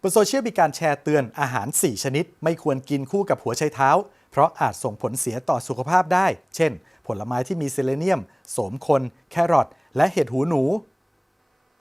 บนโซเชียลมีการแชร์เตือนอาหาร 4 ชนิด ไม่ควรกินคู่กับหัวไชเท้า เพราะอาจส่งผลเสียต่อสุขภาพได้ เช่น ผลไม้ที่มีเซเลเนียม โสมคน แครอทและเห็ดหูหนู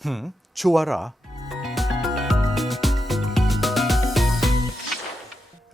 หืม ชัวร์เหรอ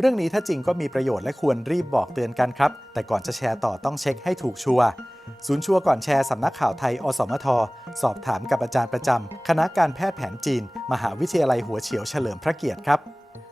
เรื่องนี้ถ้าจริงก็มีประโยชน์และควรรีบบอกเตือนกันครับ แต่ก่อนจะแชร์ต่อต้องเช็คให้ถูกชัวร์ศูนย์ชัวร์ก่อนแชร์สำนักข่าวไทย อสมท สอบถามกับอาจารย์ประจำคณะการแพทย์แผนจีน มหาวิทยาลัยหัวเฉียวเฉลิมพระเกียรติครับ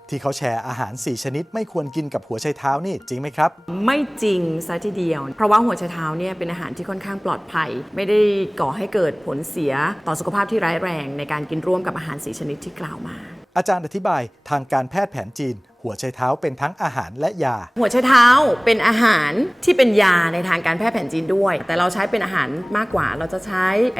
ที่เขาแชร์อาหาร 4 ชนิดไม่ควรกินกับหัวไชเท้านี่จริงไหมครับ ไม่จริงซะทีเดียว เพราะว่าหัวไชเท้าเนี่ยเป็นอาหารที่ค่อนข้างปลอดภัย ไม่ได้ก่อให้เกิดผลเสียต่อสุขภาพที่ร้ายแรง ในการกินร่วมกับอาหารสีชนิดที่กล่าวมา อาจารย์อธิบายทางการแพทย์แผนจีน หัวไชเท้าเป็นทั้งอาหารและยา หัวไชเท้าเป็นอาหารที่เป็นยาในทางการแพทย์แผนจีนด้วย แต่เราใช้เป็นอาหารมากกว่า เราจะใช้ไอ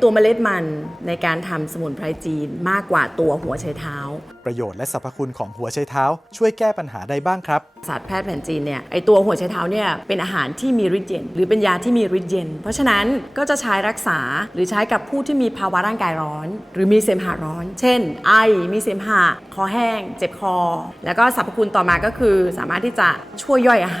ตัวเมล็ดมันในการทำสมุนไพรจีนมากกว่าตัวหัวไชเท้า ประโยชน์และสรรพคุณของหัวไชเท้า ช่วยแก้ปัญหาใดบ้างครับศาสตร์แพทย์แผนจีนเนี่ยไอตัวหัวไชเท้าเนี่ยเป็นอาหารที่มีฤทธิ์เย็น หรือเป็นยาที่มีฤทธิ์เย็น เพราะฉะนั้นก็จะใช้รักษาหรือใช้กับผู้ที่มีภาวะร่างกายร้อน หรือมีเสมหะร้อน เช่น ไอมีเสมหะคอแห้ง เจ็บคอ แล้วก็สรรพคุณต่อมาก็คือ สามารถที่จะช่วยย่อยอาห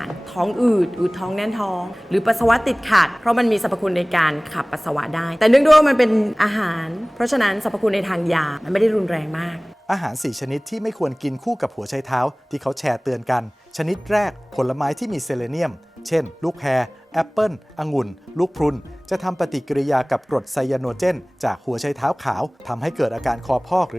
าร ท้องอืดอืดท้องแน่นท้อง หรือปัสสาวะติดขัด เพราะมันมีสรรพคุณในการขับปัสสาวะได้ แต่เนื่องด้วยว่ามันเป็นอาหาร เพราะฉะนั้นสรรพคุณในทางยามันไม่ได้รุนแรงมาก อาหาร 4 ชนิดที่ไม่ควรกินคู่กับหัวไชเท้า ที่เขาแชร์เตือนกัน ชนิดแรก ผลไม้ที่มีเซเลเนียม เช่น ลูกแพรแอปเปิลองุ่น ลูกพรุน จะทำปฏิกิริยากับกรดไซยาโนเจน จากหัวไชเท้าขาวทำให้เกิดอาการคอพอก หรื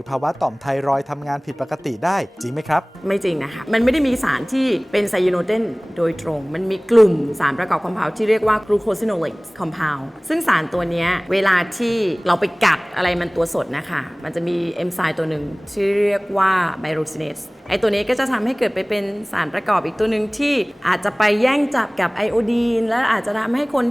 อภาวะต่อมไทรอยทำงานผิดปกติได้จริงไหมครับ ไม่จริงนะคะ มันไม่ได้มีสารที่เป็นไซยาโนเจนโดยตรง มันมีกลุ่มสารประกอบคอมเพลที่เรียกว่า glucosinolate compound ซึ่งสารตัวนี้เวลาที่เราไปกัดอะไรมันตัวสดนะคะ มันจะมีเอนไซม์ตัวหนึ่งที่เรียกว่า pyrosinase ไอตัวนี้ก็จะทำให้เกิดไปเป็นสารประกอบอีกตัวหนึ่งที่อาจจะไปแย่งจับกับไอโอดีนและอาจจะทำให้คน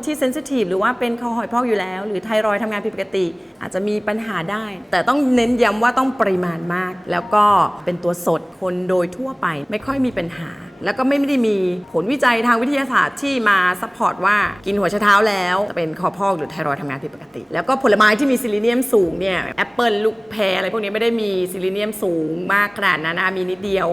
ที่เซนซิทีฟหรือว่าเป็นคอหอยพอกอยู่แล้ว หรือไทรอยทำงานผิดปกติ อาจจะมีปัญหาได้ แต่ต้องเน้นย้ำว่าต้องปริมาณมาก แล้วก็เป็นตัวสดคนโดยทั่วไปไม่ค่อยมีปัญหา แล้วก็ไม่ได้มีผลวิจัยทางวิทยาศาสตร์ที่มาซัพพอร์ตว่ากินหัวไชเท้าแล้วจะเป็นคอพอกหรือไทรอยทำงานผิดปกติ แล้วก็ผลไม้ที่มีซิลิเนียมสูงเนี่ยแอปเปิลลูกแพรอะไรพวกนี้ไม่ได้มีซิลิเนียมสูงมากขนาดนั้นนะมีนิดเดียว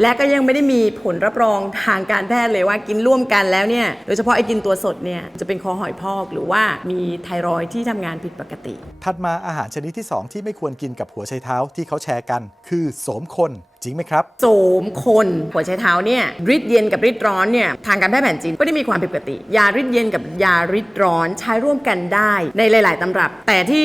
และก็ยังไม่ได้มีผลรับรองทางการแพทย์เลยว่ากินร่วมกันแล้วเนี่ยโดยเฉพาะไอ้กินตัวสดเนี่ยจะเป็นคอหอยพอกหรือว่ามีไทรอยที่ทำงานผิดปกติ ถัดมาอาหารชนิดที่ 2 ที่ไม่ควรกินกับหัวไชเท้าที่เขาแชร์กัน คือโสมคนจริงไหมครับ โสมคนหัวไชเท้าเนี่ยฤทธิ์เย็นกับฤทธิ์ร้อนเนี่ยทางการแพทย์แผนจีนไม่ได้มีความผิดปกติ ยาฤทธิ์เย็นกับยาฤทธิ์ร้อนใช้ร่วมกันได้ในหลาย ๆตำรับ แต่ที่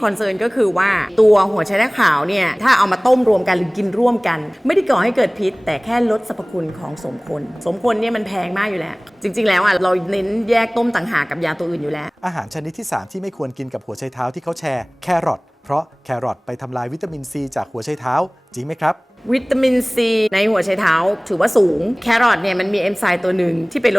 คอนเซิร์นก็คือว่าตัวหัวไชเท้าขาวเนี่ยถ้าเอามาต้มรวมกันหรือกินร่วมกัน ไม่ได้ก่อให้เกิดพิษ แต่แค่ลดสรรพคุณของโสมคนโสมคนเนี่ยมันแพงมากอยู่แล้ว จริง ๆ แล้วอะเราเน้นแยกต้มต่างหากกับยาตัวอื่นอยู่แล้ว อาหารชนิดที่ 3 ที่ไม่ควรกินกับหัวไชเท้าที่เขาแชร์แครอทเพราะแครอทไปทำลายวิตามินซีจากหัวไชเท้า จริงไหมครับ วิตามินซีในหัวไชเท้า ถือว่าสูง แครอทเนี่ยมันมีเอนไซม์ตัวหนึ่งที่เป็นล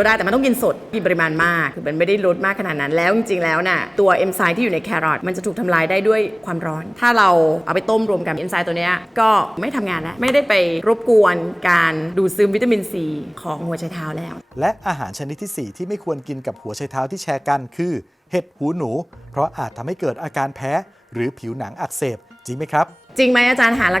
ดได้แต่มันต้องกินสดกินปริมาณมากคือมันไม่ได้ลดมากขนาดนั้นแล้วจริงๆแล้วน่ะตัวเอนไซม์ที่อยู่ในแครอทมันจะถูกทำลายได้ด้วยความร้อน ถ้าเราเอาไปต้มรวมกับเอนไซม์ตัวเนี้ยก็ไม่ทำงานแล้วไม่ได้ไปรบกวนการดูดซึมวิตามินซีของหัวไชเท้าแล้ว และอาหารชนิดที่ 4 ที่ไม่ควรกินกับหัวไชเท้าที่แชร์กันคือเห็ดหูหนู เพราะอาจทำให้เกิดอาการแพ้ หรือผิวหนังอักเสบจริงไหมครับ จริงไหมอาจารย์หาหลั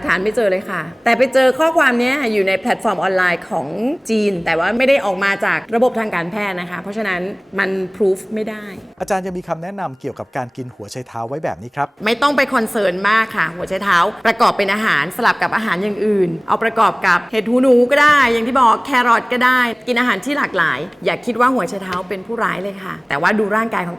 กฐานไม่เจอเลยค่ะ แต่ไปเจอข้อความเนี้ยอยู่ในแพลตฟอร์มออนไลน์ของจีน แต่ว่าไม่ได้ออกมาจากระบบทางการแพทย์นะคะ เพราะฉะนั้นมันพิสูจไม่ได้ อาจารย์ยังมีคำแนะนำเกี่ยวกับการกินหัวไชเท้าไว้แบบนี้ครับ ไม่ต้องไปคอนเซิร์นมากค่ะ หัวไชเท้า ประกอบเป็นอาหารสลับกับอาหารอย่างอื่น เอาประกอบกับเห็ดหูหนูก็ได้ อย่างที่บอกแครอทก็ได้ กินอาหารที่หลากหลาย อย่าคิดว่าหัวไชเท้าเป็นผู้ร้ายเลยค่ะ แต่ว่าดูร่างกายของ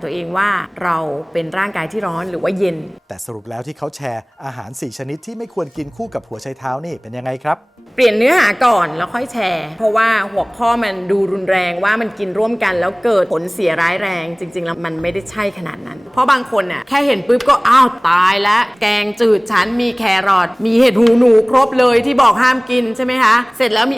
ตัวเองว่าเราเป็นร่างกายที่ร้อนหรือว่าเย็น แต่สรุปแล้วที่เขาแชร์อาหาร 4 ชนิดที่ไม่ควรกินคู่กับหัวไชเท้านี่เป็นยังไงครับ เปลี่ยนเนื้อหาก่อนแล้วค่อยแชร์ เพราะว่าหัวข้อมันดูรุนแรงว่ามันกินร่วมกันแล้วเกิดผลเสียร้ายแรง จริง ๆ แล้วมันไม่ได้ใช่ขนาดนั้น เพราะบางคนน่ะแค่เห็นปุ๊บก็อ้าวตายแล้วแกงจืดฉันมีแครอทมีเห็ดหูหนูครบเลยที่บอกห้ามกินใช่ไหมคะเสร็จแล้วมี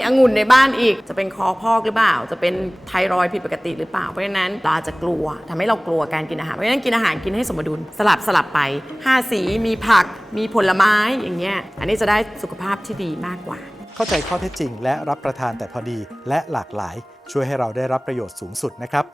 องุ่นในบ้านอีก จะเป็นคอพอกหรือเปล่า จะเป็นไทรอยด์ผิดปกติหรือเปล่าเพราะฉะนั้นเราจะกลัวทำให้เรากลัวการกินอาหารเพราะฉะนั้นกินอาหารกินให้สมดุลสลับสลับไป5 สีมีผักมีผลไม้อย่างเงี้ยอันนี้จะได้สุขภาพที่ดีมากกว่า เข้าใจข้อเท็จจริง และรับประทานแต่พอดีและหลากหลาย ช่วยให้เราได้รับประโยชน์สูงสุดนะครับ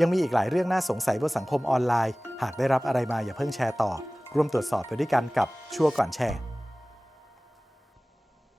ยังมีอีกหลายเรื่องน่าสงสัยบนสังคมออนไลน์ หากได้รับอะไรมาอย่าเพิ่งแชร์ต่อ ร่วมตรวจสอบไปด้วยกันกับชั่วก่อนแชร์